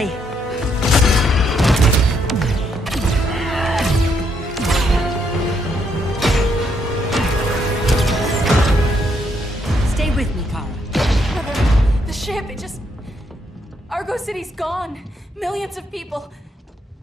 quickly. Stay with me, Kara. Mother, the ship, it just. Argo City's gone. Millions of people.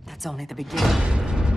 That's only the beginning.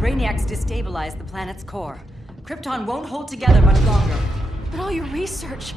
Brainiac's destabilized the planet's core. Krypton won't hold together much longer. But all your research.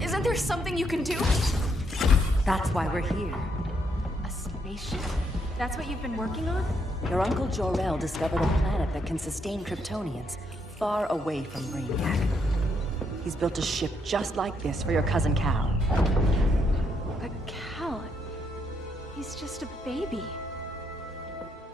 Isn't there something you can do? That's why we're here. That's what you've been working on? Your uncle Jor-El discovered a planet that can sustain Kryptonians, far away from Brainiac. He's built a ship just like this for your cousin Kal. But Kal. He's just a baby.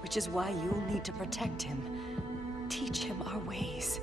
Which is why you'll need to protect him. Teach him our ways.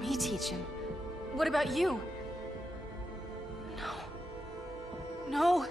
Me teach him. What about you? No. No.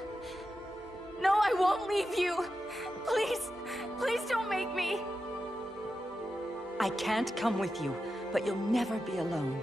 No, I won't leave you. Please, please don't make me. I can't come with you, but you'll never be alone.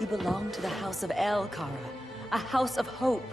You belong to the House of El, Kara. A house of hope.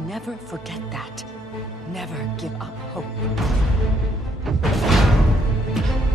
Never forget that. Never give up hope.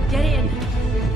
Get in!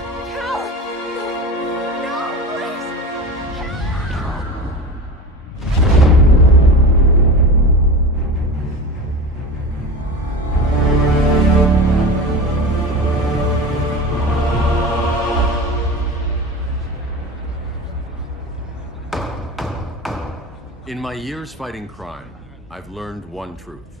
In my years fighting crime, I've learned one truth.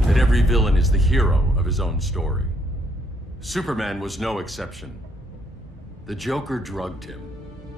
That every villain is the hero of his own story. Superman was no exception. The Joker drugged him,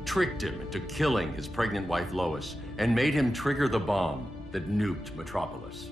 tricked him into killing his pregnant wife Lois, and made him trigger the bomb that nuked Metropolis.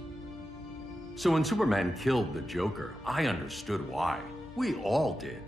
So when Superman killed the Joker, I understood why. We all did.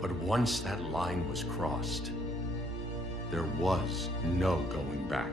But once that line was crossed, there was no going back.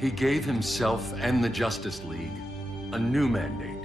He gave himself and the Justice League a new mandate.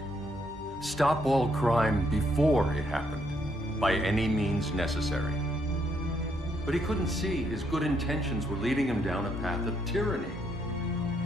Stop all crime before it happened, by any means necessary. But he couldn't see his good intentions were leading him down a path of tyranny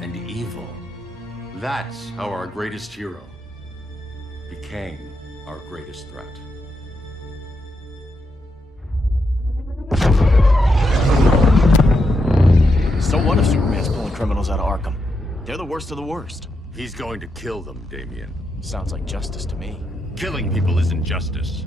and evil. That's how our greatest hero became our greatest threat. Criminals out of Arkham? They're the worst of the worst. He's going to kill them, Damian. Sounds like justice to me. Killing people isn't justice.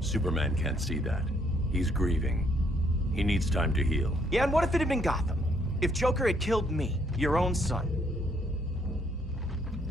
Superman can't see that. He's grieving. He needs time to heal. Yeah, and what if it had been Gotham? If Joker had killed me, your own son?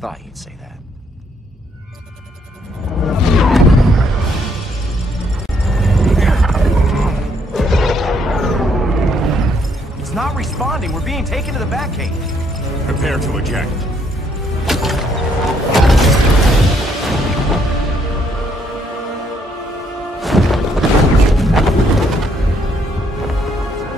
Thought you'd say that.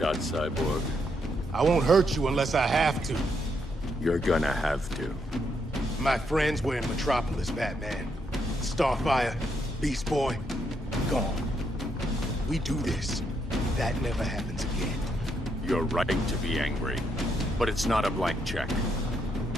Shot, Cyborg. I won't hurt you unless I have to. You're gonna have to. My friends were in Metropolis, Batman. Starfire, Beast Boy, gone. We do this. That never happens again. You're right to be angry, but it's not a blank check.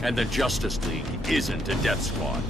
And the Justice League isn't a death squad.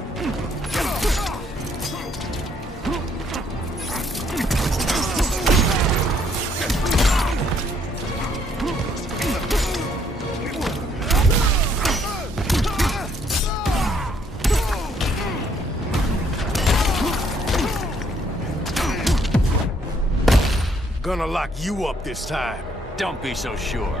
Gonna lock you up this time. Don't be so sure.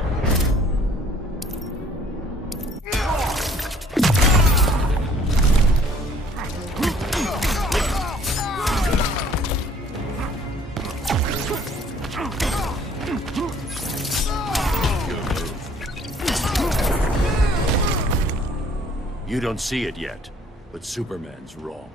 You don't see it yet, but Superman's wrong.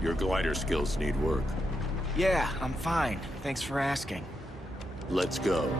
Your glider skills need work. Yeah, I'm fine. Thanks for asking. Let's go.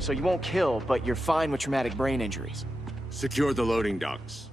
So you won't kill, but you're fine with traumatic brain injuries. Secure the loading docks.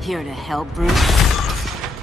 Here to help, Bruce?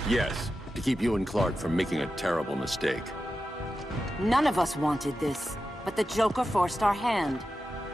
Yes, to keep you and Clark from making a terrible mistake. None of us wanted this, but the Joker forced our hand.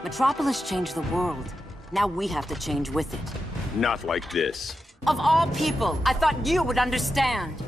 Metropolis changed the world. Now we have to change with it. Not like this. Of all people, I thought you would understand.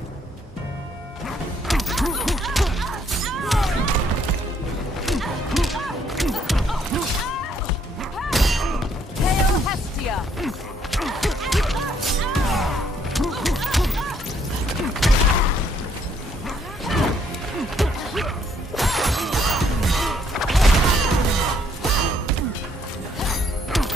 Hail Hestia!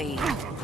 Taste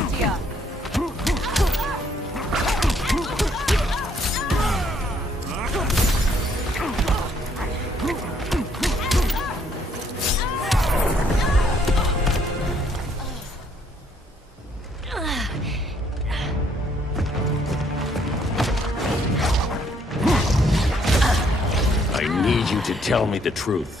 tell me the truth.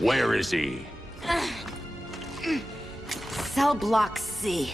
Where is he? Cell Block C.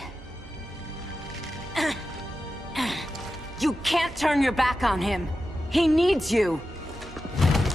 You can't turn your back on him. He needs you.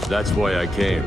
That's why I came.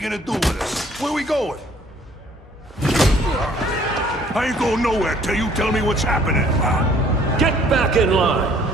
Gonna do with us? Where we going? I ain't going nowhere till you tell me what's happening. Get back in line!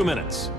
two minutes.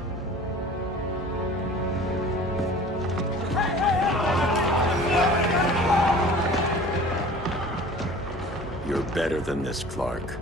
You're better than this, Clark.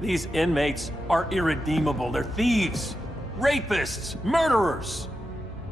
These inmates are irredeemable. They're thieves, rapists, murderers,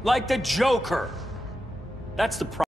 like the Joker. That's the problem.